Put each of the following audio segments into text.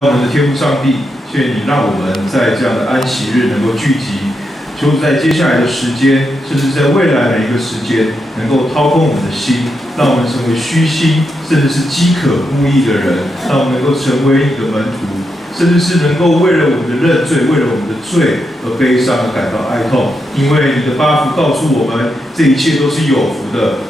我们的天父上帝，谢谢你让我们在这样的安息日能够聚集，求在接下来的时间，甚至在未来的一个时间，能够掏空我们的心，让我们成为虚心，甚至是饥渴慕义的人，让我们能够成为你的门徒。甚至是能够为了我们的认罪，为了我们的罪而悲伤而感到哀痛，因为你的八福告诉我们，这一切都是有福的，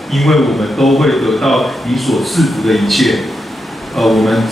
因为我们都会得到你所赐福的一切。呃，我们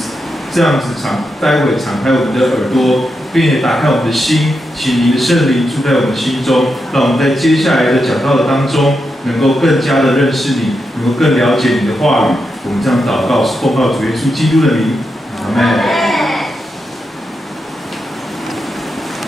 这样子敞，待会敞开我们的耳朵，并且打开我们的心，请你的圣灵住在我们心中，让我们在接下来的讲道的当中，能够更加的认识你，能够更了解你的话语。我们这样祷告，是奉告主耶稣基督的名，阿门。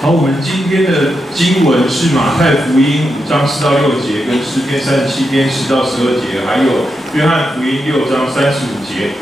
好，我们今天的经文是马太福音五章四到六节，跟诗篇三十七篇十到十二节，还有约翰福音六章三十五节。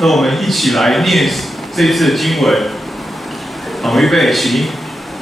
那我们一起来念这次经文。好，预备，起。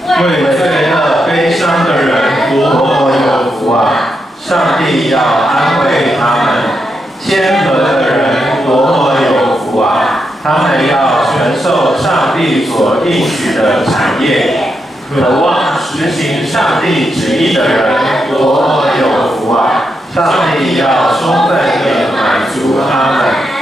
为罪恶悲伤的人多么有福啊！上帝要安慰他们。谦和的人多么有福啊！他们要承受上帝所应许的产业。渴望实行上帝旨意的人多么有福啊！上帝要充分地满足他们。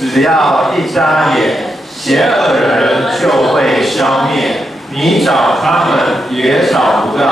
只要一眨眼，邪恶的人就会消灭，你找他们也找不到。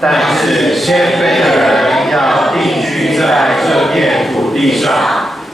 但是谦卑的人要定居在这片土地上，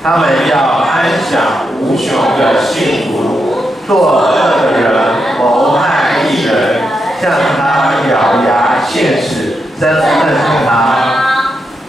他们要安享无穷的幸福。作恶的人谋害一人，向他咬牙切齿，憎恨他。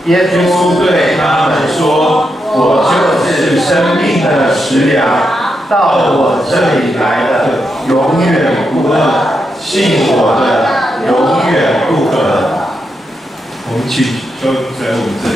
耶稣对他们说：“我就生命的食粮，到我这里来的永远不饿，信我的永远不渴。”我们请肖主在我们这里。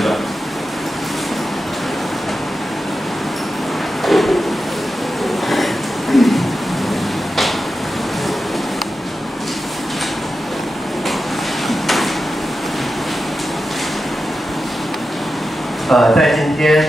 呃，在今天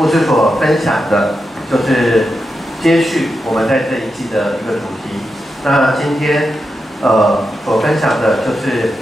牧师所分享的，就是接续我们在这一季的一个主题。那今天呃所分享的就是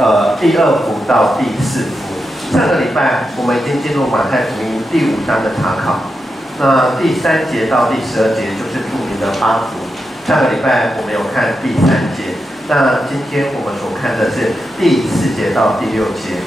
呃第二幅到第四幅。上个礼拜我们已经进入马太福音第五章的查考，那第三节到第十二节就是著名的八幅。上个礼拜我们有看第三节，那今天我们所看的是第四节到第六节。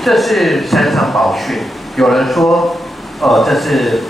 这是山上宝训，有人说，呃，这是，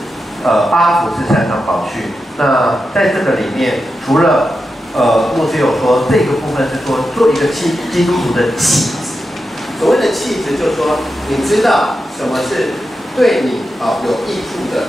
呃，八福是三藏宝训。那在这个里面，除了，呃，牧师有说这个部分是说做一个基基督徒的气质。所谓的气质，就是说你知道什么是对你啊有益处的，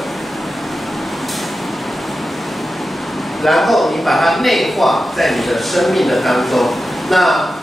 然后你把它内化在你的生命的当中。那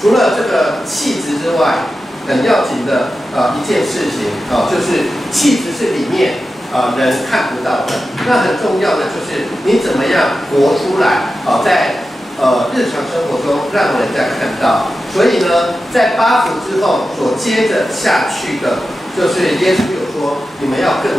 除了这个气质之外，很要紧的呃一件事情啊，就是气质是里面啊人看不到的。那很重要的就是你怎么样活出来啊，在呃日常生活中让人家看到。所以呢，在八福之后所接着下去的，就是耶稣有说，你们要更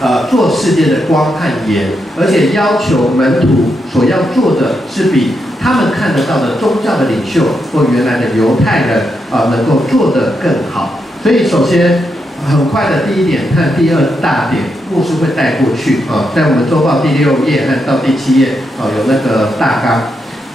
呃做世界的光和盐，而且要求门徒所要做的是比。他们看得到的宗教的领袖或原来的犹太人啊，能够做得更好。所以，首先很快的第一点，看第二大点，牧师会带过去啊，在我们周报第六页和到第七页啊，有那个大纲。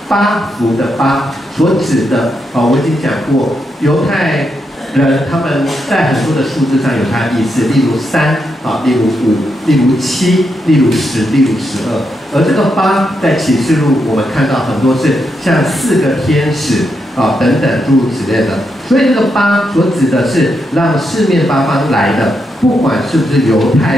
八福的八所指的啊，我已经讲过，犹太。人他们在很多的数字上有它的意思，例如三啊，例如五，例如七，例如十，例如十二。而这个八在启示录我们看到很多是像四个天使啊等等诸如此类的。所以这个八所指的是让四面八方来的，不管是不是犹太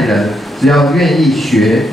人，只要愿意学。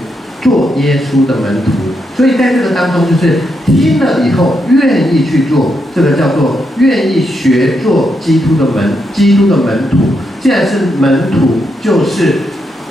做耶稣的门徒，所以在这个当中，就是听了以后愿意去做，这个叫做愿意学做基督的门，基督的门徒。既然是门徒，就是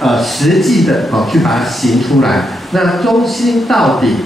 呃实际的哦去把它行出来。那忠心到底，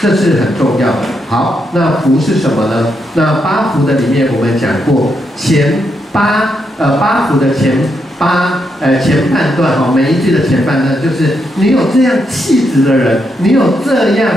这是很重要的。好，那福是什么呢？那八福的里面我们讲过，前八呃八福的前八呃前半段哈，每一句的前半段就是你有这样气质的人，你有这样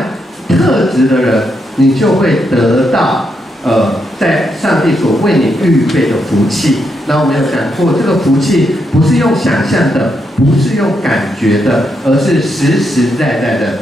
特质的人，你就会得到呃在上帝所为你预备的福气。那我们有讲过，这个福气不是用想象的，不是用感觉的，而是实实在在的，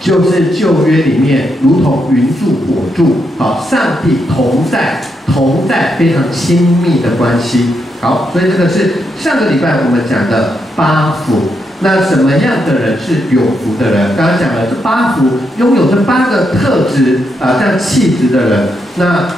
就是旧约里面如同云柱火柱，好，上帝同在同在非常亲密的关系。好，所以这个是上个礼拜我们讲的八福。那什么样的人是有福的人？刚刚讲了这八福，拥有这八个特质啊，这样气质的人，那。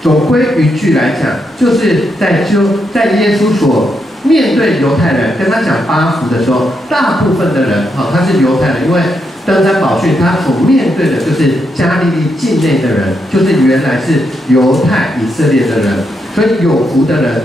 总归一句来讲，就是在就在耶稣所面对犹太人跟他讲八福的时候，大部分的人哈他是犹太人，因为登山宝训他所面对的就是加利利境内的人，就是原来是犹太以色列的人，所以有福的人，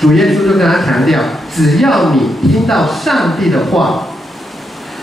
主耶稣就跟他强调，只要你听到上帝的话。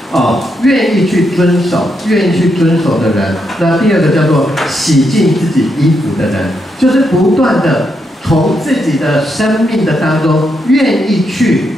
哦，愿意去遵守，愿意去遵守的人。那第二个叫做洗净自己衣服的人，就是不断的从自己的生命的当中，愿意去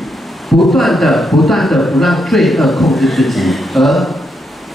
不断的、不断的不让罪恶控制自己，而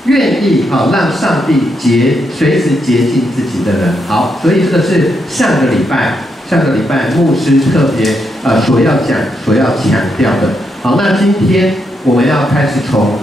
愿意好让上帝洁随时洁净自己的人。好，所以这个是上个礼拜，上个礼拜牧师特别呃所要讲、所要强调的。好，那今天我们要开始从。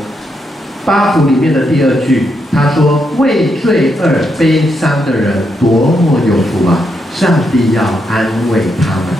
八福里面的第二句，他说：“为罪而悲伤的人多么有福啊！上帝要安慰他们。”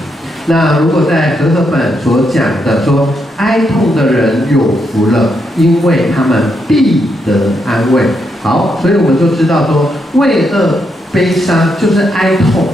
那如果在和合本所讲的说，哀痛的人有福了，因为他们必得安慰。好，所以我们就知道说，为恶悲伤就是哀痛，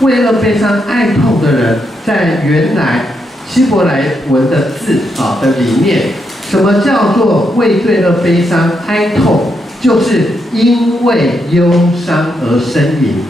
为恶悲伤、哀痛的人，在原来希伯来文的字啊的里面。什么叫做为罪恶悲伤、哀痛？就是因为忧伤而呻吟，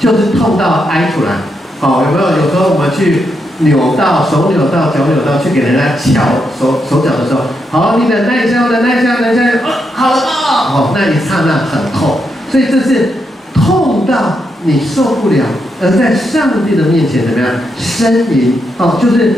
就是痛到哀出来。好，有没有？有时候我们去扭到手扭到脚扭到，去给人家瞧手手脚的时候，好，你忍耐一下，我忍耐一下，忍耐一下，哦，好了啊，哦，那一刹那很痛，所以这是痛到你受不了，而在上帝的面前怎么样呻吟？哦，就是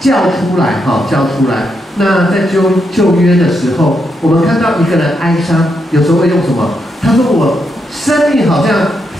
叫出来，哈，叫出来。那在旧旧约的时候，我们看到一个人哀伤，有时候会用什么？他说：“我生命好像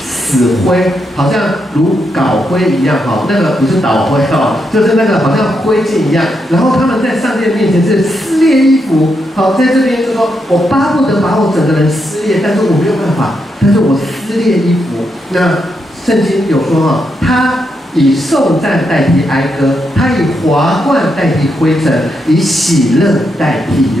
死灰，好像如稿灰一样。”哈，那个不是倒灰哈，就是那个好像灰烬一样。然后他们在上帝面前是撕裂衣服。好，在这边就说：“我巴不得把我整个人撕裂，但是我没有办法，但是我撕裂衣服。”那圣经有说哈，他。以颂赞代替哀歌，他以华冠代替灰尘，以喜乐代替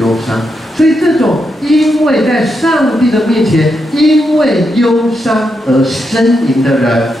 忧伤。所以这种因为在上帝的面前，因为忧伤而呻吟的人，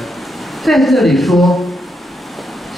在这里说，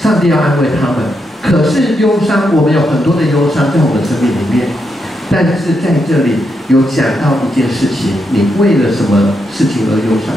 上帝要安慰他们。可是忧伤，我们有很多的忧伤在我们生命里面，但是在这里有讲到一件事情：你为了什么事情而忧伤？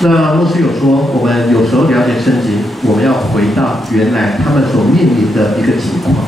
那牧师有说，我们有时候了解圣经，我们要回到原来他们所面临的一个情况。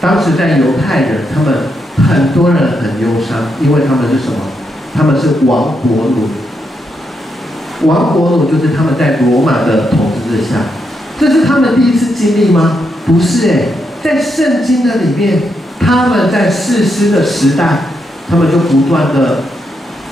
当时在犹太人，他们很多人很忧伤，因为他们是什么？他们是亡国奴。亡国奴就是他们在罗马的统治之下。这是他们第一次经历吗？不是诶，在圣经的里面，他们在世师的时代，他们就不断的。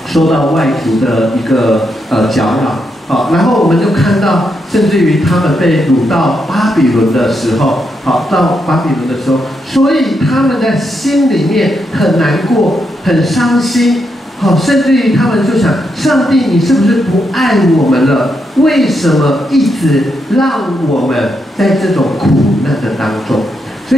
受到外族的一个呃搅扰，好，然后我们就看到，甚至于他们被掳到巴比伦的时候，好，到巴比伦的时候，所以他们的心里面很难过，很伤心，好，甚至于他们就想，上帝，你是不是不爱我们了？为什么一直让我们在这种苦难的当中？所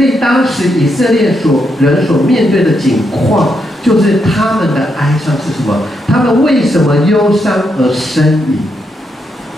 以当时以色列所人所面对的境况。就是他们的哀伤是什么？他们为什么忧伤而呻吟？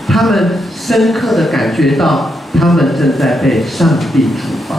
他们深刻的感觉到，他们正在被上帝处罚。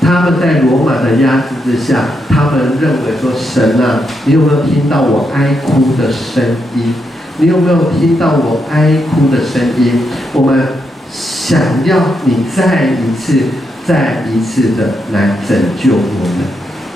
他们在罗马的压制之下，他们认为说：“神啊，你有没有听到我哀哭的声音？你有没有听到我哀哭的声音？我们想要你再一次、再一次的来拯救我们。”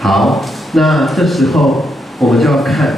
好。那这时候，我们就要看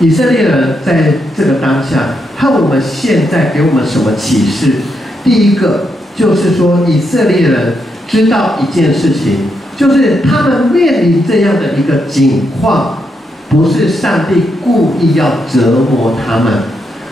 以色列人在这个当下，和我们现在给我们什么启示？第一个就是说以色列人知道一件事情，就是他们面临这样的一个境况，不是上帝故意要折磨他们，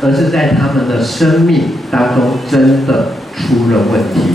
而是在他们的生命当中真的出了问题。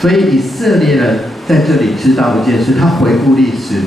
所以以色列人在这里知道一件事，他回顾历史。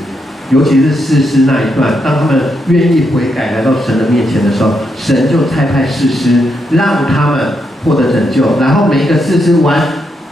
尤其是士师那一段，当他们愿意悔改来到神的面前的时候，神就差派士师让他们获得拯救。然后每一个士师完，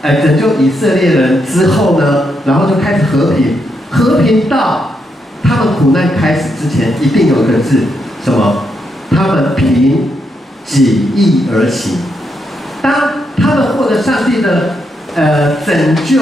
哎，拯救以色列人之后呢，然后就开始和平，和平到他们苦难开始之前，一定有一个字，什么？他们凭己意而行。当他们获得上帝的呃拯救、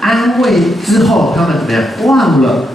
安慰之后，他们怎么样？忘了。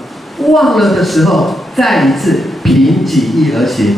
忘了的时候，再一次凭己意而行。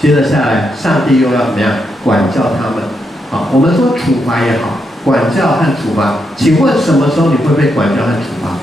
接着下来，上帝又要怎么样管教他们？好，我们说处罚也好，管教和处罚。请问什么时候你会被管教和处罚？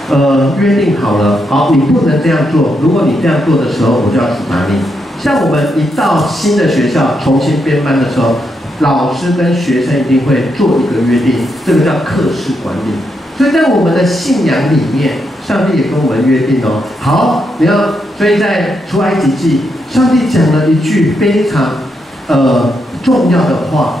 呃，约定好了，好，你不能这样做。如果你这样做的时候，我就要处罚你。像我们一到新的学校重新编班的时候，老师跟学生一定会做一个约定，这个叫课室管理。所以在我们的信仰里面。上帝也跟我们约定哦，好，你要，所以在出埃及记，上帝讲了一句非常，呃，重要的话，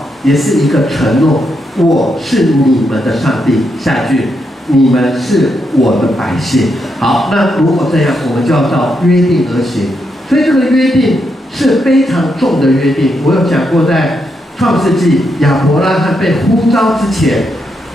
也是一个承诺，我是你们的上帝。下一句，你们是我的百姓。好，那如果这样，我们就要照约定而行。所以这个约定是非常重的约定。我有讲过，在创世纪亚伯拉罕被呼召之前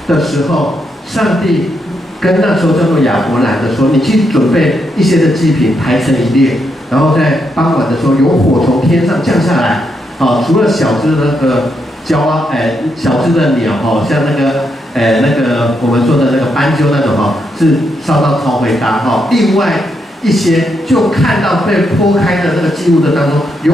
的时候，上帝。跟那时候叫做亚伯兰的说，你去准备一些的祭品排成一列，然后在傍晚的时候有火从天上降下来，啊，除了小只的那个鸟啊，哎，小只的鸟哈，像那个，哎，那个我们说的那个斑鸠那种哈，是烧到超回答哈，另外一些就看到被剖开的那个祭物的当中有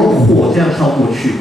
火这样烧过去。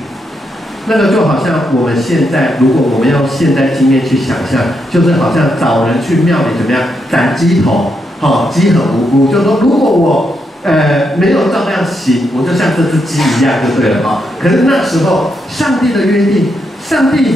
那个就好像我们现在，如果我们用现在经验去想象，就是好像找人去庙里怎么样斩鸡头，好鸡很无辜，就说如果我呃没有照样行，我就像这只鸡一样就对了哈。可是那时候上帝的约定，上帝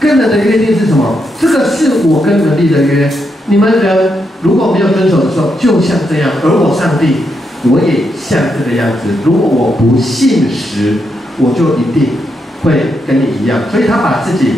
跟人的约定是什么？这个是我跟人立的约，你们人如果没有遵守的时候，就像这样，而我上帝我也像这个样子。如果我不信实，我就一定。会跟你一样，所以他把自己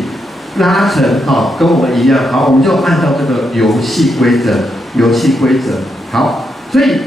拉成好，跟我们一样好，我们就按照这个游戏规则，游戏规则好。所以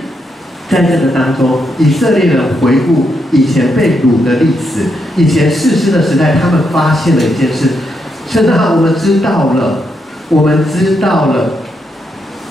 在这个当中，以色列人回顾以前被掳的历史，以前世师的时代，他们发现了一件事，现在我们知道了，我们知道了，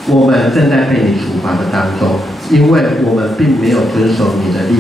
我们正在被你处罚的当中，因为我们并没有遵守你的律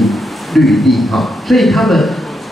律例哈，所以他们。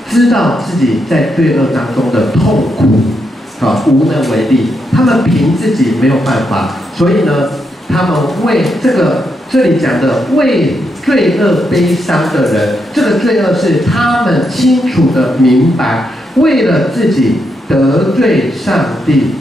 知道自己在罪恶当中的痛苦，啊，无能为力。他们凭自己没有办法，所以呢，他们为这个这里讲的为罪恶悲伤的人，这个罪恶是他们清楚的明白，为了自己得罪上帝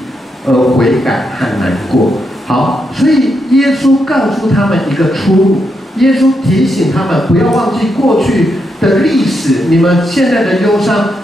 而悔改和难过。好，所以耶稣告诉他们一个出路，耶稣提醒他们不要忘记过去。的历史，你们现在的忧伤，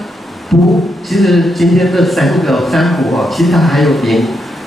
不，其实今天这三个三国哦，其实它还有点，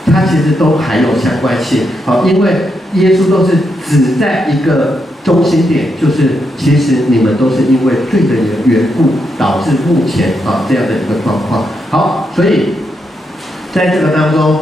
它其实都还有相关性，好，因为耶稣都是只在一个中心点，就是其实你们都是因为罪的缘故，导致目前啊这样的一个状况。好，所以在这个当中，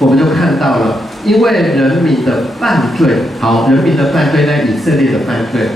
我们就看到了，因为人民的犯罪，好，人民的犯罪在以色列的犯罪。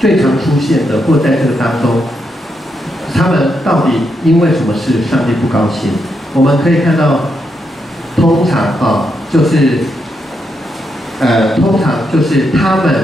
最常出现的，或在这个当中，他们到底因为什么事上帝不高兴？我们可以看到，通常啊，就是，呃，通常就是他们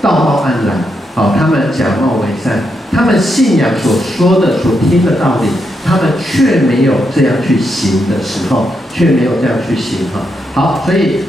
道貌岸然，好，他们假冒为善，他们信仰所说的、所听的道理，他们却没有这样去行的时候，却没有这样去行哈。好，所以，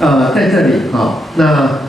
呃，在这里哈，那。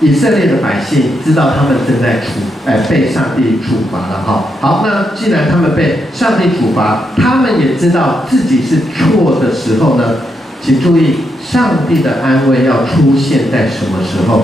以色列的百姓知道他们正在处，哎，被上帝处罚了哈。好，那既然他们被上帝处罚，他们也知道自己是错的时候呢，请注意，上帝的安慰要出现在什么时候？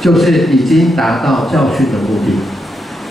就是已经达到教训的目的，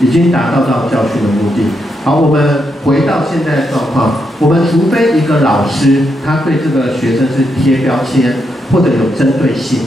已经达到到教训的目的。好，我们回到现在的状况，我们除非一个老师他对这个学生是贴标签或者有针对性，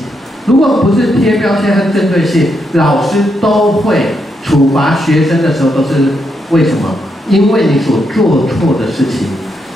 如果不是贴标签和针对性，老师都会处罚学生的时候都是为什么？因为你所做错的事情，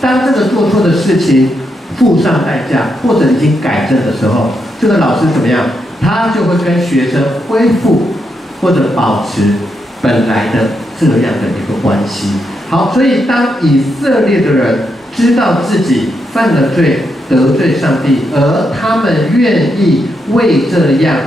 当这个做错的事情付上代价或者已经改正的时候，这个老师怎么样？他就会跟学生恢复或者保持本来的这样的一个关系。好，所以当以色列的人知道自己犯了罪、得罪上帝，而他们愿意为这样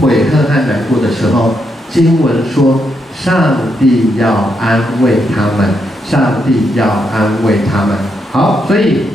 悔恨和难过的时候，经文说，上帝要安慰他们，上帝要安慰他们。好，所以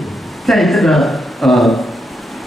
在这个呃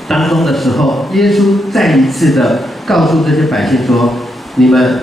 当中的时候，耶稣再一次的告诉这些百姓说：你们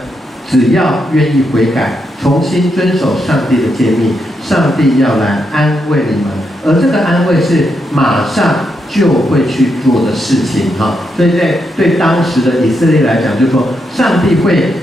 只要愿意悔改。重新遵守上帝的诫命，上帝要来安慰你们，而这个安慰是马上就会去做的事情，哈。所以在对当时的以色列来讲，就是说上帝会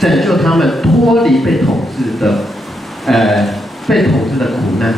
拯救他们脱离被统治的，呃，被统治的苦难。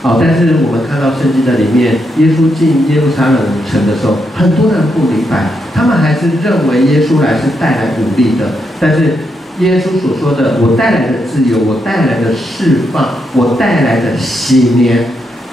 好，但是我们看到圣经的里面，耶稣进耶路撒冷城的时候，很多人不明白，他们还是认为耶稣来是带来武力的，但是。耶稣所说的，我带来的自由，我带来的释放，我带来的喜年，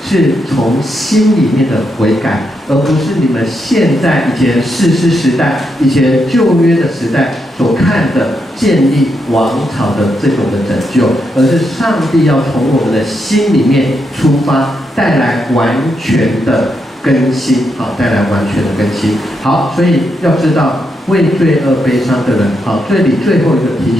是从心里面的悔改，而不是你们现在以前世师时代、以前旧约的时代所看的建立王朝的这种的拯救，而是上帝要从我们的心里面出发，带来完全的更新，好，带来完全的更新。好，所以要知道。为罪恶悲伤的人，好，这里最后一个提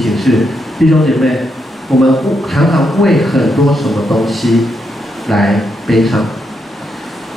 醒是，弟兄姐妹，我们常常为很多什么东西来悲伤。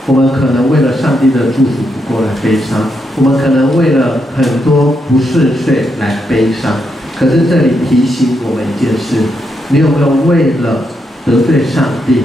我们可能为了上帝的祝福不过来悲伤，我们可能为了很多不顺遂来悲伤。可是这里提醒我们一件事：你有没有为了得罪上帝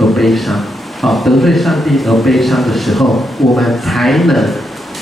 而悲伤？好，得罪上帝而悲伤的时候，我们才能。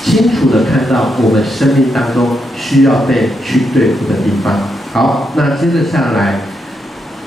清楚的看到我们生命当中需要被去对付的地方。好，那接着下来，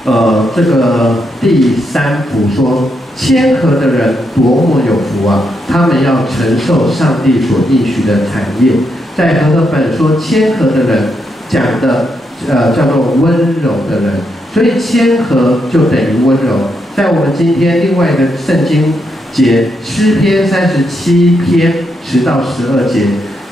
呃，这个第三幅说，谦和的人多么有福啊！他们要承受上帝所应许的产业。在和合本说，谦和的人讲的呃叫做温柔的人，所以谦和就等于温柔。在我们今天另外一个圣经节诗篇三十七篇。十到十二节，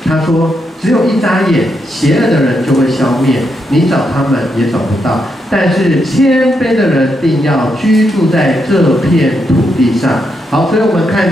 他说：“只有一眨眼，邪恶的人就会消灭，你找他们也找不到。但是谦卑的人定要居住在这片土地上。”好，所以我们看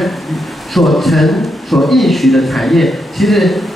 所成所应许的产业，其实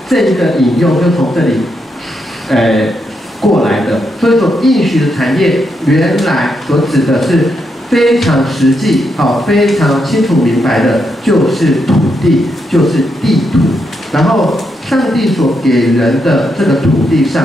这一个引用就从这里，呃，过来的。所以说应许的产业，原来所指的是。非常实际，好，非常清楚明白的，就是土地，就是地土。然后，上帝所给人的这个土地上，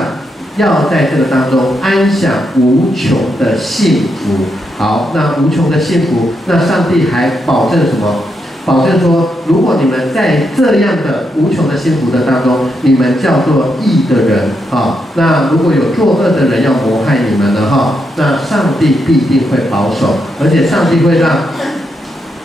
要在这个当中安享无穷的幸福。好，那无穷的幸福，那上帝还保证什么？保证说，如果你们在这样的无穷的幸福的当中，你们叫做义的人啊，那如果有作恶的人要谋害你们的哈，那上帝必定会保守，而且上帝会让，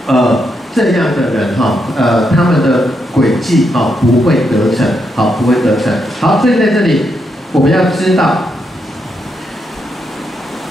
呃，这样的人哈，呃，他们的轨迹啊不会得逞，好，不会得逞。好，所以在这里我们要知道，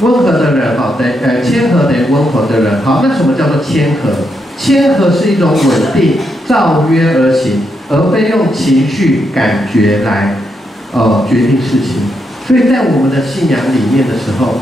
温和的人哈，对，呃，谦和等于温和的人，好，那什么叫做谦和？谦和是一种稳定，照约而行，而非用情绪感觉来，呃，决定事情。所以在我们的信仰里面的时候，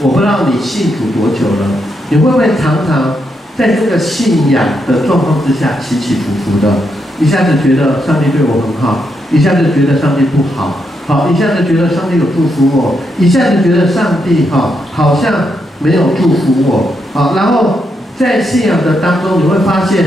我不知道你信主多久了，你会不会常常在这个信仰的状况之下起起伏伏的？一下子觉得上帝对我很好，一下子觉得上帝不好，好，一下子觉得上帝有祝福我，一下子觉得上帝哈好像没有祝福我，好，然后。在信仰的当中，你会发现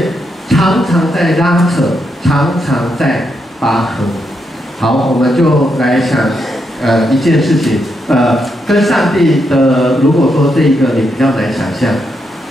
常常在拉扯，常常在拔河。好，我们就来想，呃，一件事情，呃，跟上帝的，如果说这一个你比较难想象，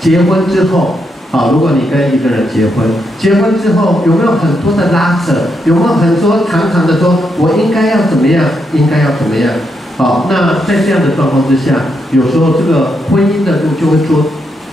结婚之后，好，如果你跟一个人结婚，结婚之后有没有很多的拉扯？有没有很多常常的说，我应该要怎么样？应该要怎么样？好，那在这样的状况之下，有时候这个婚姻的路就会说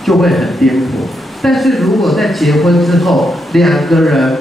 就会很颠簸。但是如果在结婚之后，两个人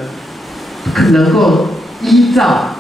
能够依照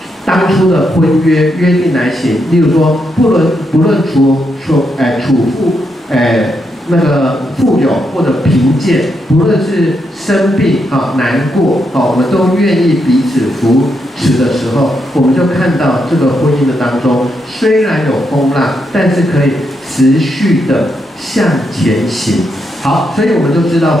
当初的婚约约定来行，例如说，不论不论处处哎处父哎那个富有或者贫贱，不论是生病啊难过啊，我们都愿意彼此扶持的时候，我们就看到这个婚姻的当中，虽然有风浪，但是可以持续的向前行。好，所以我们就知道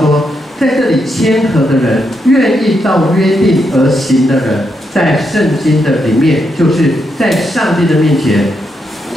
说，在这里谦和的人，愿意照约定而行的人，在圣经的里面，就是在上帝的面前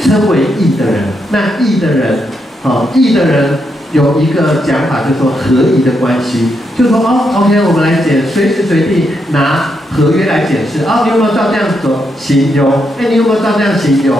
称为义的人。那义的人，啊，义的人有一个讲法，就是说合宜的关系，就是说哦，OK，我们来检，随时随地拿合约来检视。哦，你有没有照这样走行？有。哎，你有没有照这样行？有。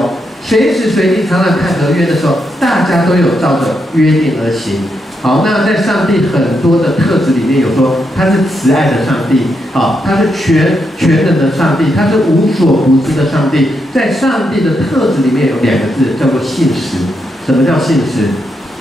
随时随地常常看合约的时候，大家都有照着约定而行。好，那在上帝很多的特质里面有说，他是慈爱的上帝，好，他是全全能的上帝，他是无所不知的上帝。在上帝的特质里面有两个字叫做信实。什么叫信实？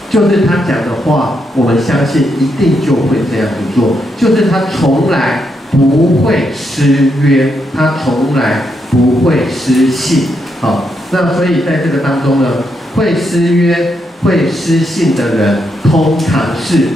就是他讲的话，我们相信一定就会这样子做。就是他从来不会失约，他从来不会失信。好，那所以在这个当中呢，会失约。会失信的人，通常是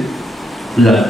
人。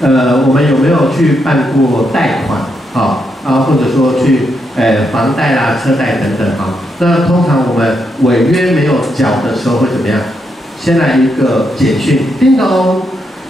呃，我们有没有去办过贷款？啊啊，或者说去诶房贷啦、车贷等等啊？那通常我们违约没有缴的时候会怎么样？先来一个简讯，叮咚。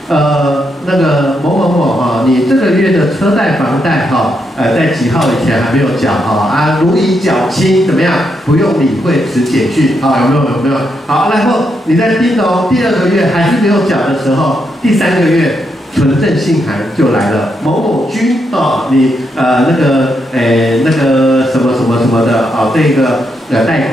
呃，那个某某某哈，你这个月的车贷、房贷哈，呃，在几号以前还没有缴哈啊，如已缴清，怎么样？不用理会此简讯啊，有没有？有没有？好，然后你在叮咚第二个月还是没有缴的时候，第三个月。纯正信函就来了，某某君哦，你呃那个诶那个什么什么什么的哦，这个呃贷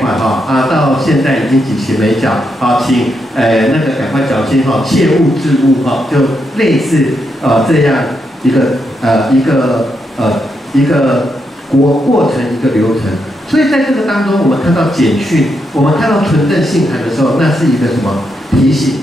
款哈啊到现在已经几期没缴，啊请诶那个赶快缴清哈，切勿置物哈，就类似呃这样一个呃一个呃一个过过程一个流程，所以在这个当中，我们看到简讯，我们看到纯正信函的时候，那是一个什么提醒？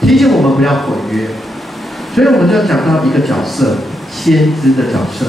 提醒我们不要毁约。所以我们就要讲到一个角色，先知的角色。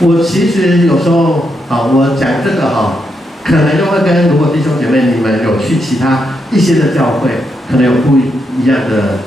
我其实有时候啊，我讲这个哈，可能就会跟如果弟兄姐妹你们有去其他一些的教会，可能有不一样的、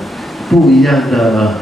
不一样的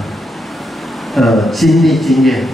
呃经历经验。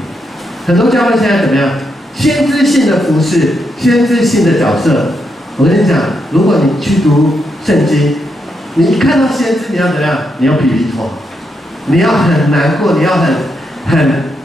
很多教会现在怎么样？先知性的服饰，先知性的角色。我跟你讲，如果你去读圣经，你一看到先知，你要怎么样？你要比比错。你要很难过，你要很很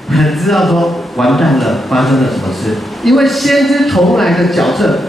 很知道说完蛋了，发生了什么事？因为先知从来的角色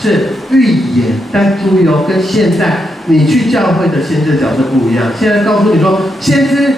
是预言，但注意哦，跟现在你去教会的先知角色不一样。现在告诉你说，先知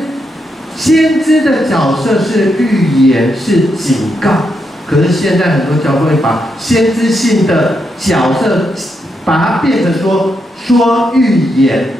先知的角色是预言，是警告。可是现在很多教会把先知性的角色，把它变成说说预言，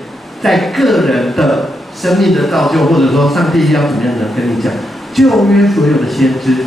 在个人的。生命的造就，或者说上帝要怎么样的？跟你讲，旧约所有的先知，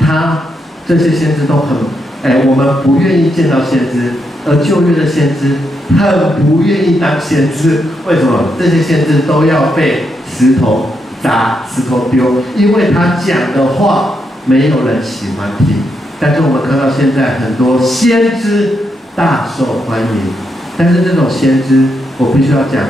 他这些先知都很，哎，我们不愿意见到先知，而旧约的先知很不愿意当先知。为什么？这些先知都要被石头砸、石头丢，因为他讲的话没有人喜欢听。但是我们看到现在很多先知大受欢迎，但是这种先知，我必须要讲。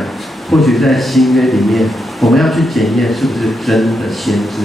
或许在新约里面，我们要去检验是不是真的先知。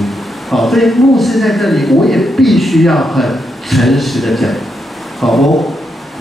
好，所以牧师在这里，我也必须要很诚实的讲。好，我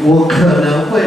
我可能会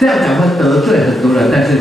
这样讲会得罪很多人，但是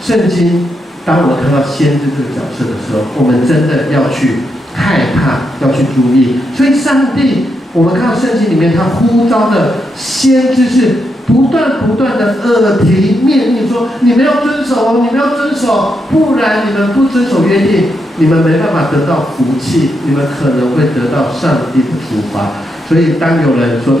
圣经，当我看到先知这个角色的时候，我们真的要去害怕，要去注意。所以上帝，我们看到圣经里面他呼召的先知是。不断不断的耳提面命说：“你们要遵守哦，你们要遵守，不然你们不遵守约定，你们没办法得到福气，你们可能会得到上帝的处罚。”所以，当有人说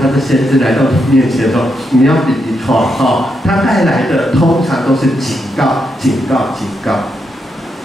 他的先知来到你面前的时候，你要比比错哈，他带来的通常都是警告、警告、警告。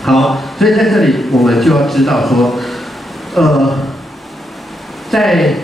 好，所以在这里我们就要知道说，呃，在。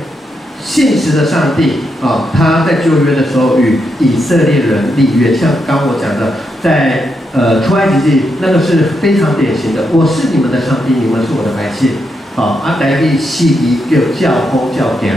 现实的上帝啊，他在旧约的时候与以色列人立约，像刚我讲的，在呃出埃及记那个是非常典型的，我是你们的上帝，你们是我的百姓。好，阿来利细一就叫风叫天，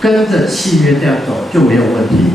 跟着契约这样走就没有问题。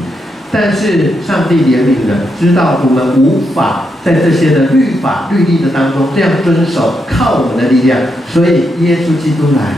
但是上帝怜悯人，知道我们无法在这些的律法律例的当中这样遵守，靠我们的力量，所以耶稣基督来。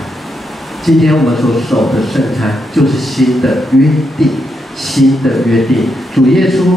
今天我们所守的圣餐就是新的约定，新的约定。主耶稣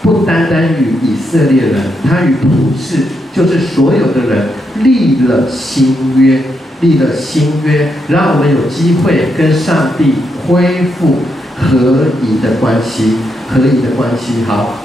不单单与以色列人，他与普世，就是所有的人立了新约，立了新约，让我们有机会跟上帝恢复。合宜的关系，合宜的关系。好，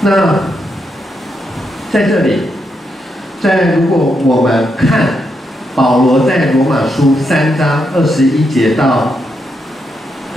那在这里，在如果我们看保罗在罗马书三章二十一节到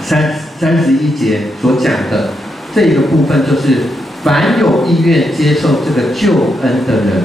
三三十一节所讲的这个部分，就是凡有意愿接受这个救恩的人，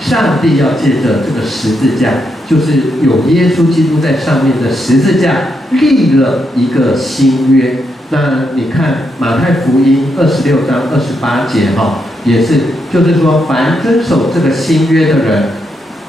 上帝要借着这个十字架，就是有耶稣基督在上面的十字架，立了一个新约。那你看马太福音二十六章二十八节哈，也是，就是说凡遵守这个新约的人，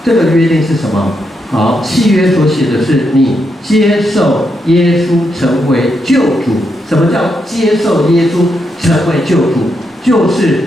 这个约定是什么？好，契约所写的是你接受耶稣成为救主。什么叫接受耶稣成为救主？就是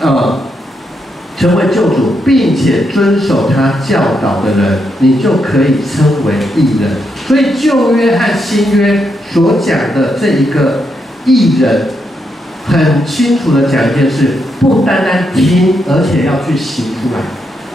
呃，成为救主，并且遵守他教导的人，你就可以称为义人。所以旧约和新约。所讲的这一个艺人，很清楚的讲一件事：不单单听，而且要去行出来；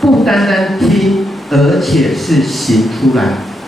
不单单听，而且是行出来。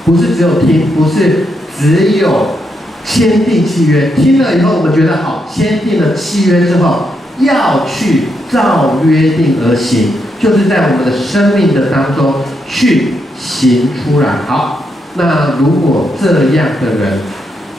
不是只有听，不是只有签订契约。听了以后，我们觉得好，签订了契约之后，要去照约定而行，就是在我们的生命的当中去行出来。好，那如果这样的人，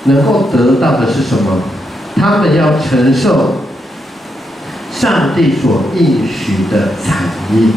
能够得到的是什么？他们要承受上帝所应许的产业。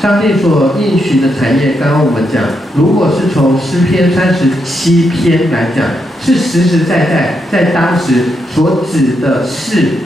上帝所应许的产业，刚刚我们讲，如果是从诗篇三十七篇来讲，是实实在在在当时所指的是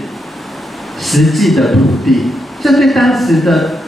实际的土地。这对当时的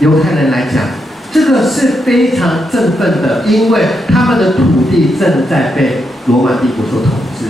犹太人来讲，这个是非常振奋的，因为他们的土地正在被。罗马帝国所统治，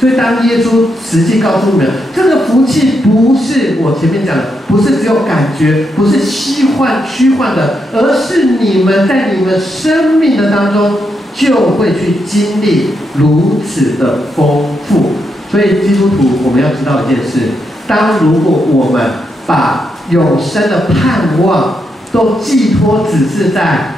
所以当耶稣实际告诉你们，这个福气不是我前面讲的，不是只有感觉，不是虚幻虚幻的，而是你们在你们生命的当中就会去经历如此的丰富。所以基督徒，我们要知道一件事：当如果我们把永生的盼望都寄托只是在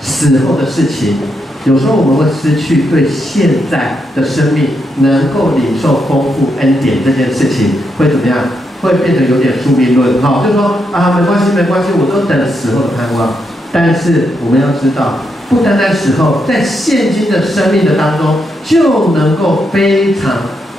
死后的事情。有时候我们会失去对现在的生命能够领受丰富恩典这件事情，会怎么样？会变得有点宿命论，哈，就说啊，没关系，没关系，我都等死后的盼望。但是我们要知道，不单单死后，在现今的生命的当中，就能够非常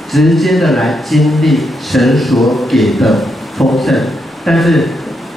直接的来经历神所给的丰盛。但是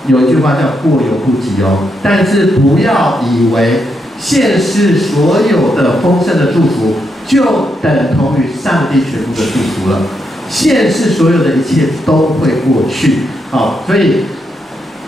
有一句话叫过犹不及哦，但是不要以为。现世所有的丰盛的祝福，就等同于上帝全部的祝福了。现世所有的一切都会过去。好，所以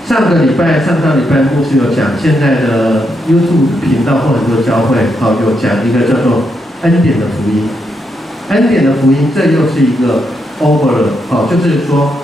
上个礼拜、上上礼拜牧师有讲，现在的 YouTube 频道或很多教会，好有讲一个叫做恩典的福音。恩典的福音，这又是一个 over 了。好，就是说，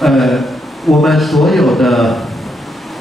呃，我们所有的。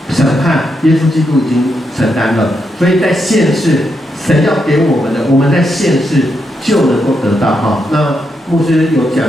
审判，耶稣基督已经承担了，所以在现世，神要给我们的，我们在现世就能够得到哈。那牧师有讲，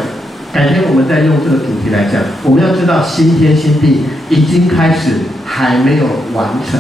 改天我们再用这个主题来讲。我们要知道，新天新地已经开始，还没有完成。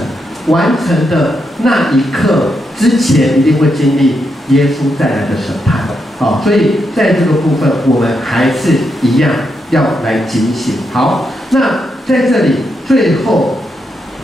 完成的那一刻之前，一定会经历耶稣再来的审判。好，所以在这个部分，我们还是一样要来警醒。好，那在这里最后。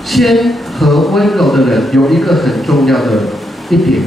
先和温柔的人有一个很重要的一点，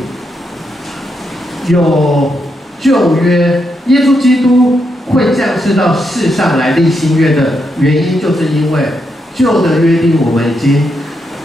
有旧约，耶稣基督会降世到世上来立新约的原因，就是因为旧的约定我们已经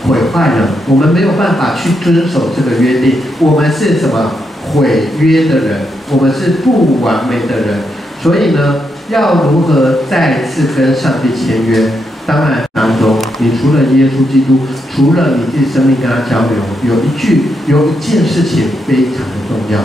毁坏了，我们没有办法去遵守这个约定。我们是什么？毁约的人，我们是不完美的人，所以呢，要如何再次跟上帝签约？当然当中，你除了耶稣基督，除了你自己生命跟他交流，有一句有一件事情非常的重要，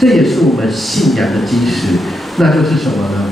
这也是我们信仰的基石，那就是什么呢？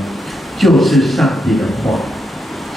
就是上帝的话。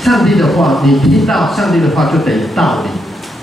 上帝的话，你听到上帝的话就等于道理。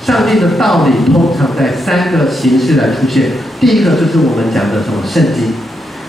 上帝的道理通常在三个形式来出现。第一个就是我们讲的什么圣经，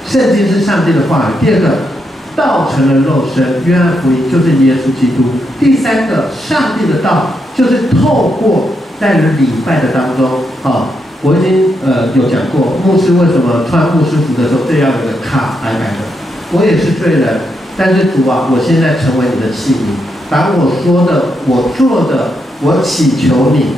圣经是上帝的话。第二个。道成了肉身，约翰福音就是耶稣基督。第三个，上帝的道就是透过在你礼拜的当中，啊，我已经呃有讲过，牧师为什么穿牧师服的时候这样的卡白白的？我也是罪人，但是主啊，我现在成为你的器皿，把我说的、我做的，我祈求你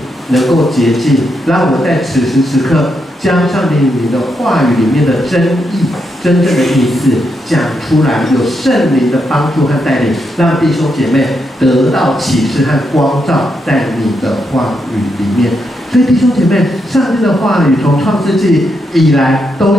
能够洁净，让我在此时此刻。将上帝你的话语里面的真意、真正的意思讲出来，有圣灵的帮助和带领，让弟兄姐妹得到启示和光照，在你的话语里面。所以弟兄姐妹，上帝的话语从创世纪以来都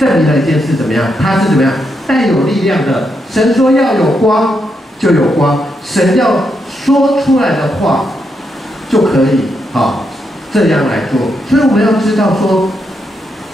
证明了一件事：怎么样？它是怎么样？带有力量的。神说要有光，就有光；神要说出来的话，就可以。好。这样来做，所以我们要知道说，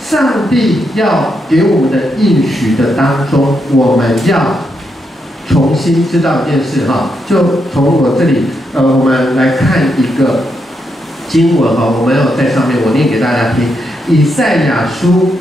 上帝要给我们的应许的当中，我们要重新知道一件事哈。就从我这里，呃，我们来看一个经文哈，我没有在上面，我念给大家听，以赛亚书。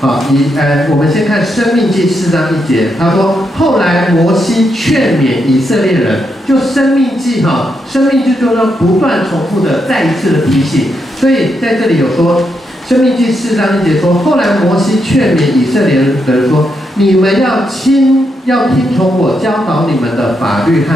好，你呃，我们先看《生命记》四章一节，他说：“后来摩西劝勉以色列人，就《生命记》哈，《生命记》就是说不断重复的再一次的提醒。所以在这里有说，《生命记》四章一节说，后来摩西劝勉以色列人说：你们要听，要听从我教导你们的法律和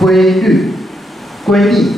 规律、规定。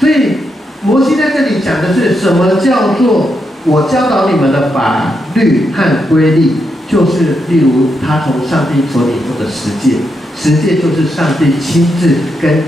所以摩西在这里讲的是什么叫做？”我教导你们的法律和规律，就是例如他从上帝所领受的实践，实践就是上帝亲自跟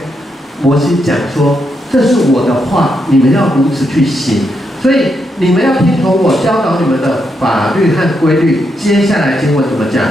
摩西讲说，这是我的话，你们要如此去行。所以你们要听从我教导你们的法律和规律。接下来经文怎么讲？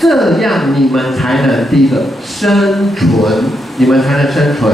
这样你们才能第一个生存，你们才能生存，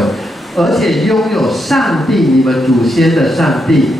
而且拥有上帝你们祖先的上帝。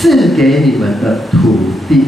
赐给你们的土地，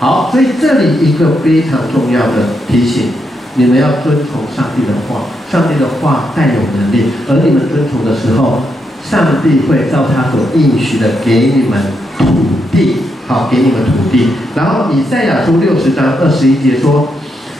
好，所以这里一个非常重要的提醒，你们要遵从上帝的话，上帝的话带有能力，而你们遵从的时候，上帝会照他所应许的给你们土地，好，给你们土地。然后以赛亚书六十章二十一节说，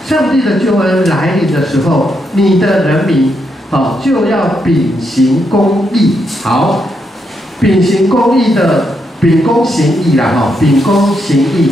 上帝的救恩来临的时候，你的人民，好，就要秉行公义，好，秉行公义的。秉公行义啦，哈，秉公行义，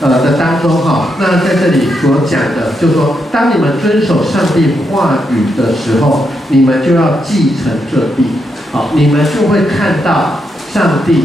呃的当中哈，那在这里所讲的，就是说，当你们遵守上帝话语的时候，你们就要继承这地，好，你们就会看到上帝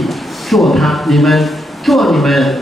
做他，你们做你们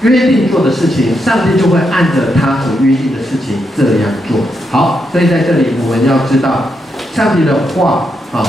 约定做的事情，上帝就会按着他所约定的事情这样做。好，所以在这里我们要知道上帝的话，啊。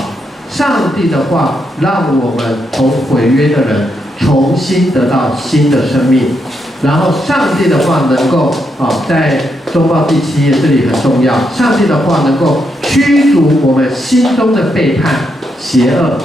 上帝的话让我们从毁约的人重新得到新的生命，然后上帝的话能够啊，在中报第七页这里很重要，上帝的话能够驱逐我们心中的背叛、邪恶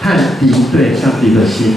和敌对上帝的心，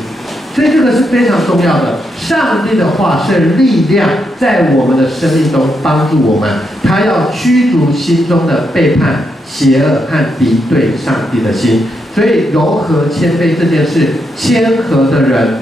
所以这个是非常重要的。上帝的话是力量，在我们的生命中帮助我们，他要驱逐心中的背叛。邪恶和敌对上帝的心，所以柔和谦卑这件事，谦和的人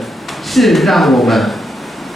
是让我们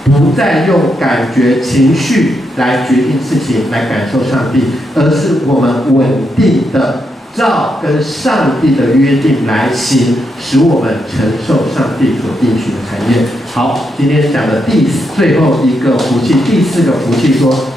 不再用感觉情绪来决定事情，来感受上帝，而是我们稳定的照跟上帝的约定来行，使我们承受上帝所应许的产业。好，今天讲的第最后一个福气，第四个福气说。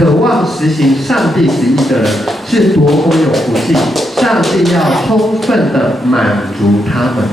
渴望实行上帝旨意的人是多么有福气！上帝要充分的满足他们。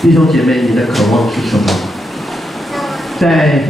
弟兄姐妹，你的渴望是什么？在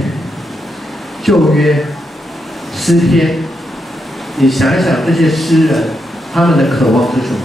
旧约诗篇，你想一想这些诗人，他们的渴望是什么？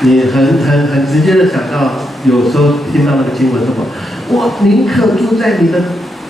你很很很直接的想到，有时候听到那个经文什么？我宁可住在你的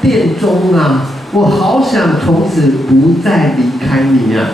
殿中啊，我好想从此不再离开你呀。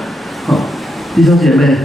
好，弟兄姐妹，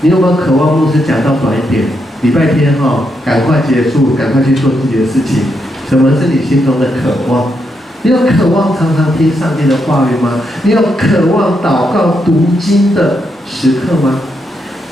你有没有渴望牧师讲到短一点？礼拜天哈，赶快结束，赶快去做自己的事情。什么是你心中的渴望？你有渴望常常听上帝的话语吗？你有渴望祷告读经的时刻吗？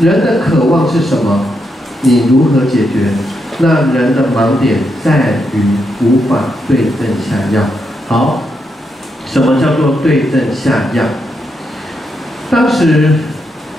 人的渴望是什么？你如何解决？那人的盲点在于无法对症下药。好，什么叫做对症下药？当时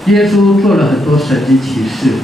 耶稣做了很多神迹奇事，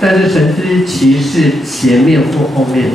但是神迹奇事前面或后面，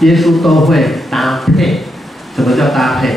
耶稣都会搭配。什么叫搭配？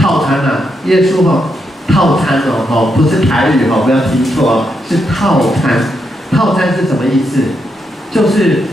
套餐啊，耶稣哈套餐哦，哦不是台语哈，不要听错哦，是套餐。套餐是什么意思？就是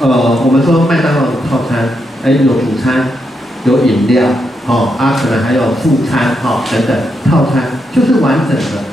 呃，我们说麦当劳的套餐，哎，有主餐，有饮料，哦啊，可能还有副餐，哈等等，套餐就是完整的。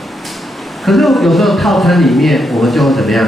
可是有时候套餐里面，我们就会怎么样？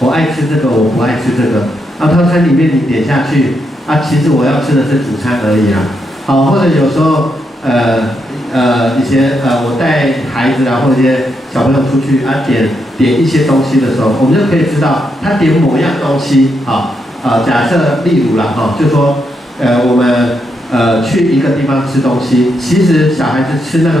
我爱吃这个，我不爱吃这个。啊，套餐里面你点下去，啊，其实我要吃的是主餐而已啊。好，或者有时候，呃呃，以前呃，我带孩子啊，或者一些小朋友出去啊，点点一些东西的时候，我们就可以知道他点某样东西，啊啊，假设例如了哈，就说，呃，我们呃去一个地方吃东西，其实小孩子吃那个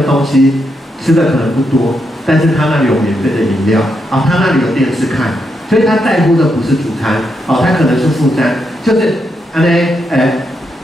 东西吃的可能不多，但是他那里有免费的饮料，啊，他那里有电视看，所以他在乎的不是主餐，哦，他可能是副餐，就是安内，呃，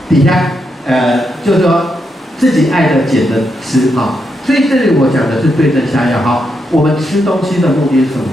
底下。呃，就是说自己爱的捡的吃哈，所以这里我讲的是对症下药哈。我们吃东西的目的是什么？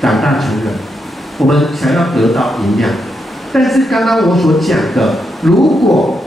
长大成人，我们想要得到营养。但是刚刚我所讲的，如果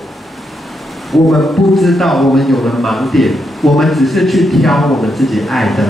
我们不知道我们有了盲点，我们只是去挑我们自己爱的，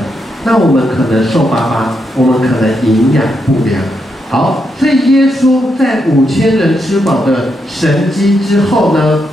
那我们可能瘦巴巴，我们可能营养不良。好，所以耶稣在五千人吃饱的神机之后呢？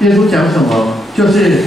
耶稣讲什么？就是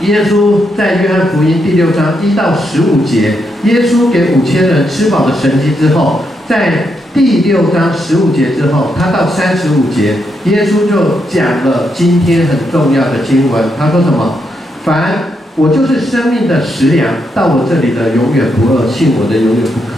耶稣在约翰福音第六章一到十五节，耶稣给五千人吃饱的神迹之后，在第六章十五节之后，他到三十五节，耶稣就讲了今天很重要的经文。他说什么？凡我就是生命的食粮，到我这里的永远不饿，信我的永远不渴。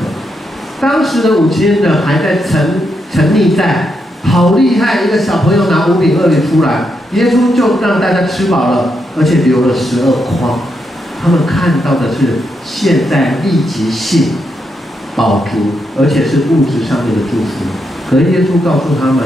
当时的五千人还在沉沉溺在。好厉害！一个小朋友拿五饼二鱼出来，耶稣就让大家吃饱了，而且留了十二筐。他们看到的是现在立即性饱足，而且是物质上面的祝福。可耶稣告诉他们，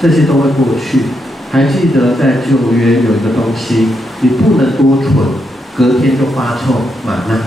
这些都会过去。还记得在旧约有一个东西，你不能多存，隔天就发臭，玛纳，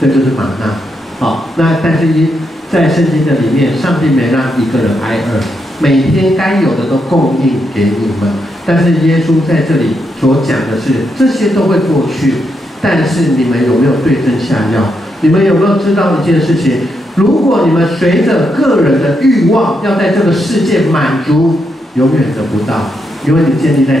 这就是玛纳。好，那但是一在圣经的里面，上帝没让一个人挨饿。每天该有的都供应给你们，但是耶稣在这里所讲的是，这些都会过去，但是你们有没有对症下药？你们有没有知道一件事情？如果你们随着个人的欲望要在这个世界满足，永远得不到，因为你建立在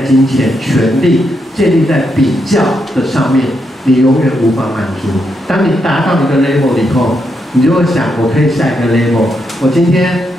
金钱、权力、建立在比较的上面，你永远无法满足。当你达到一个 level 以后，你就会想，我可以下一个 level。我今天。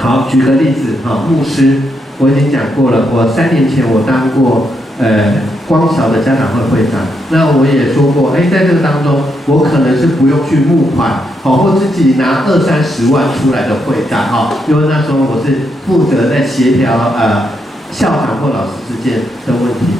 好，举个例子，哈，牧师，我已经讲过了。我三年前我当过呃光小的家长会会长，那我也说过，哎，在这个当中，我可能是不用去募款，好，或自己拿二三十万出来的会长，哈，因为那时候我是负责在协调呃校长或老师之间的问题。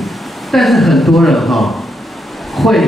但是很多人哈会，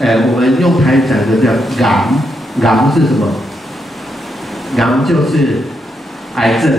哎，我们用台语讲的叫“癌”，癌是什么？癌就是。癌症，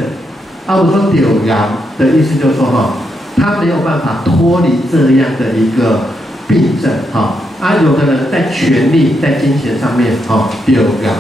啊，我说丢阳的意思就是说哈，他没有办法脱离这样的一个病症哈，啊，有的人在权力在金钱上面哈丢阳，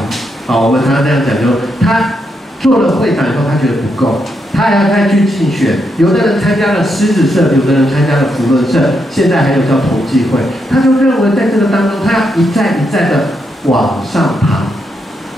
好，我们常常这样讲，就他做了会长以后，他觉得不够，他还要再去竞选，有的人参加了狮子社，有的人参加了福伦社，现在还有叫同济会，他就认为在这个当中，他要一再一再的往上爬。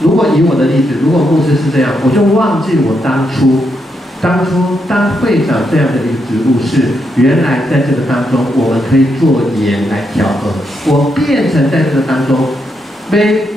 如果以我的例子，如果牧师是这样，我就忘记我当初，当初当会长这样的一个职务是，原来在这个当中，我们可以做盐来调和。我变成在这个当中，背，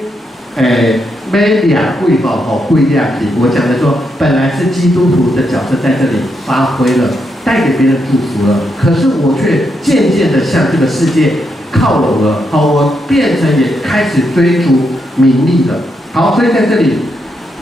诶，背两哈哦，贵两体。我讲的说，本来是基督徒的角色在这里发挥了，带给别人祝福了，可是我却渐渐的向这个世界靠拢了。好，我变成也开始追逐名利了。好，所以在这里，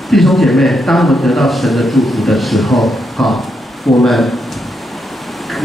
弟兄姐妹，当我们得到神的祝福的时候，好，我们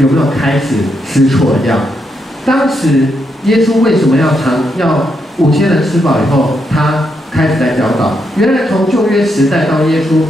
有没有开始吃错药？当时耶稣为什么要尝要五千人吃饱以后，他开始在教导？原来从旧约时代到耶稣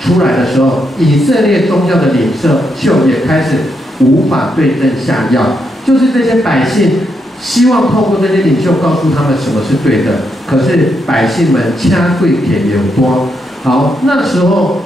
出来的时候，以色列宗教的领袖就也开始无法对症下药，就是这些百姓希望透过这些领袖告诉他们什么是对的，可是百姓们掐对铁有多。好，那时候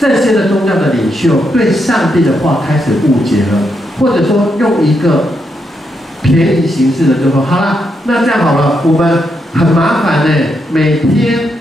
这些的宗教的领袖对上帝的话开始误解了，或者说用一个便宜形式的就说好了，那这样好了，我们很麻烦呢，每天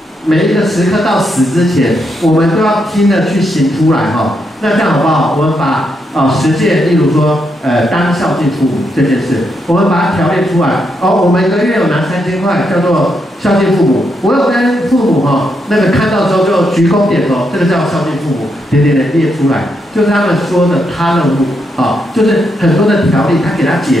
每一个时刻到死之前，我们都要听的去行出来哈。那这样好不好？我们把啊实践，例如说呃当孝敬父母这件事，我们把它条列出来。哦，我们一个月有拿三千块，叫做。孝敬父母，我有跟父母哈，那个看到之后就鞠躬点头，这个叫孝敬父母，点点点列出来，就是他们说的他的母啊，就是很多的条例，他给他解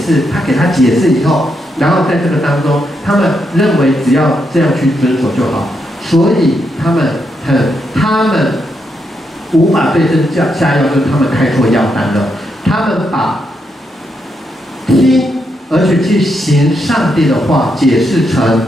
释，他给他解释以后，然后在这个当中，他们认为只要这样去遵守就好，所以他们很，他们无法对症下下药，就是他们开错药单了，他们把听而且去行上帝的话解释成。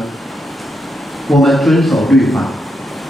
我们遵守律法，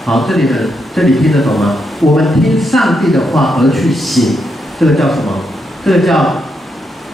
好，这里的这里听得懂吗？我们听上帝的话而去行，这个叫什么？这个叫，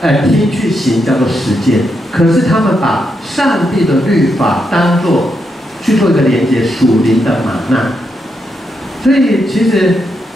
哎，听去行叫做实践。可是他们把上帝的律法当做去做一个连接属灵的玛纳，所以其实，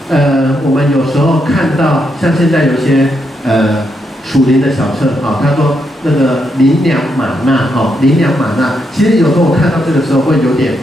呃，我们有时候看到像现在有些呃属灵的小册啊，他说。那个灵粮玛纳哈，灵粮玛纳，其实有时候我看到这个时候会有点，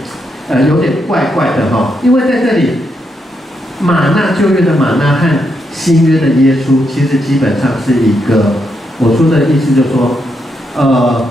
呃，有点怪怪的哈，因为在这里，玛纳旧约的玛纳和新约的耶稣，其实基本上是一个，我说的意思就是说，呃，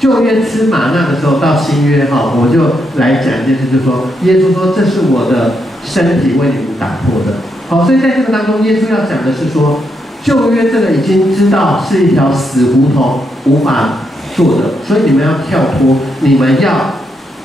旧约吃玛纳的时候，到新约哈，我就来讲一件事，就是说，耶稣说这是我的身体为你们打破的，好，所以在这个当中，耶稣要讲的是说。旧约这个已经知道是一条死胡同，无法做的，所以你们要跳脱，你们要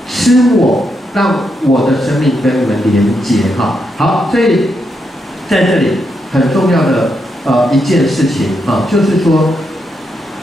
吃我，让我的生命跟你们连接，哈，好，所以在这里很重要的呃一件事情啊，就是说，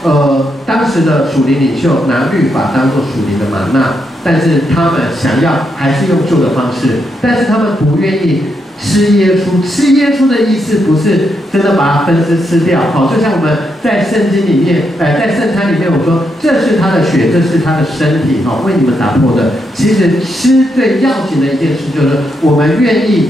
呃，当时的属灵领袖拿律法当做属灵的玛纳，但是他们想要还是用旧的方式，但是他们不愿意。吃耶稣，吃耶稣的意思不是真的把它分尸吃掉，好，就像我们在圣经里面，哎，在圣餐里面，我说这是他的血，这是他的身体，哈，为你们打破的。其实吃最要紧的一件事就是，我们愿意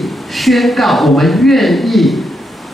宣告，我们愿意，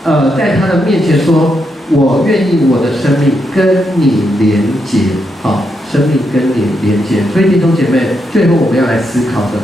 呃，在他的面前说，我愿意我的生命跟你连接，好，生命跟你连接。所以弟兄姐妹，最后我们要来思考的，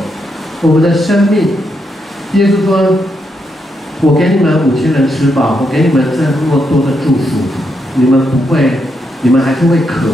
我们的生命。耶稣说：“我给你们五千人吃饱，我给你们这么多的祝福，你们不会，你们还是会渴，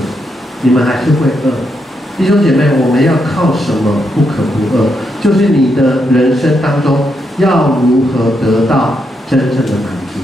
你们还是会饿。弟兄姐妹，我们要靠什么不渴不饿？就是你的人生当中要如何得到真正的满足？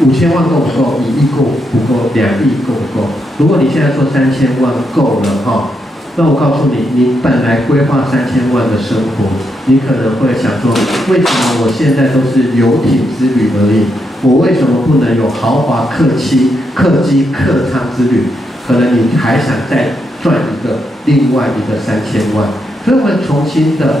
五千万够不够？一亿够不够？两亿够不够？如果你现在说三千万够了，哈。”那我告诉你，你本来规划三千万的生活，你可能会想说，为什么我现在都是游艇之旅而已？我为什么不能有豪华客机、客机客舱之旅？可能你还想再赚一个另外一个三千万。所以我们重新的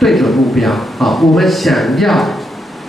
对准目标，好，我们想要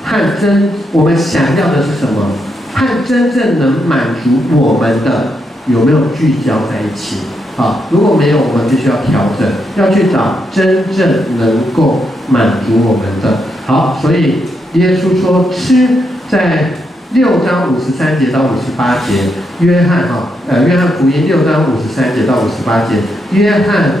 和真，我们想要的是什么？和真正能满足我们的有没有聚焦在一起？好，如果没有，我们必须要调整，要去找真正能够满足我们的。好，所以耶稣说吃，在六章五十三节到五十八节，约翰哈，呃，约翰福音六章五十三节到五十八节，约翰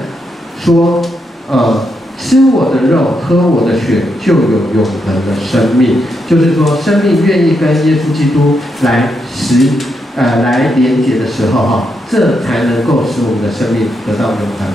说，呃，吃我的肉，喝我的血，就有永恒的生命。就是说，生命愿意跟耶稣基督来实，呃，来连接的时候，哈。这才能够使我们的生命得到永恒。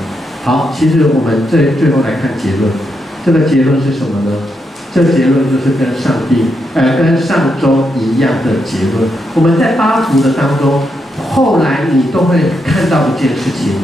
好，其实我们最最后来看结论，这个结论是什么呢？这结论就是跟上帝，呃，跟上周一样的结论。我们在八福的当中，后来你都会看到一件事情：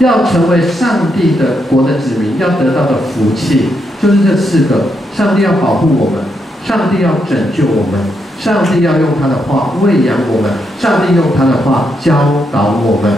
要成为上帝的国的子民，要得到的福气，就是这四个：上帝要保护我们，上帝要拯救我们，上帝要用他的话喂养我们，上帝用他的话教导我们。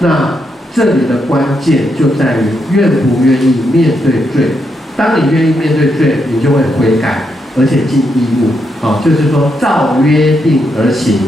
那这里的关键就在于愿不愿意面对罪。当你愿意面对罪，你就会悔改，而且尽义务。啊，就是说照约定而行，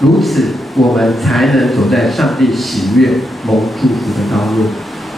如此我们才能走在上帝喜悦、蒙祝福的道路。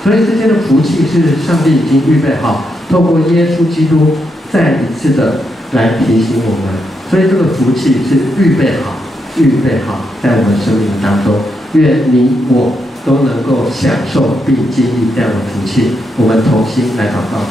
所以这些的福气是上帝已经预备好，透过耶稣基督再一次的来提醒我们。所以这个福气是预备好、预备好在我们生命当中。愿你我都能够享受并经历这样的福气。我们同心来祷告。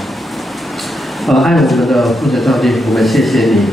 呃，爱我们的父神上帝，我们谢谢你。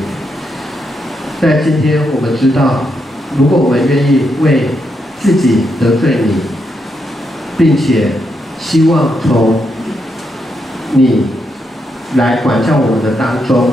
在今天，我们知道，如果我们愿意为自己得罪你，并且希望从你来管教我们的当中，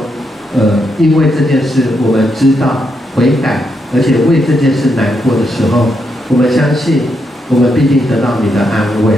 呃，因为这件事我们知道悔改，而且为这件事难过的时候，我们相信我们必定得到你的安慰。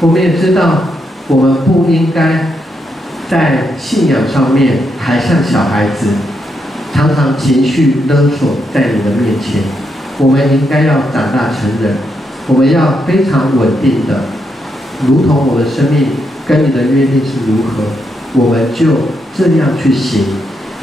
我们也知道，我们不应该。在信仰上面还像小孩子，常常情绪勒索在你的面前。我们应该要长大成人，我们要非常稳定的，如同我们生命跟你的约定是如何，我们就这样去行，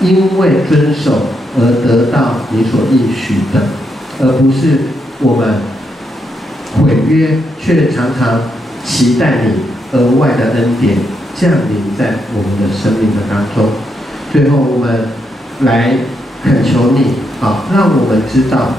因为遵守而得到你所应许的，而不是我们毁约却常常期待你额外的恩典。降临在我们的生命的当中，最后我们来恳求你，好，让我们知道，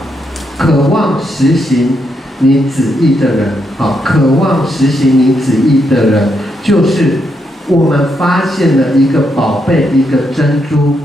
渴望实行你旨意的人，好，渴望实行你旨意的人，就是我们发现了一个宝贝，一个珍珠。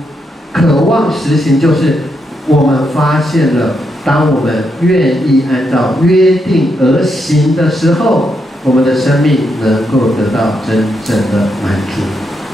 渴望实行，就是我们发现了，当我们愿意按照约定而行的时候。我们的生命能够得到真正的满足，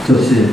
就是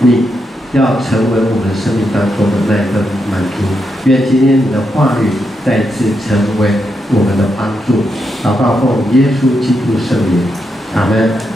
你要成为我们生命当中的那一个满足。愿今天你的话语再次成为我们的帮助。祷告奉耶稣基督圣名，阿门。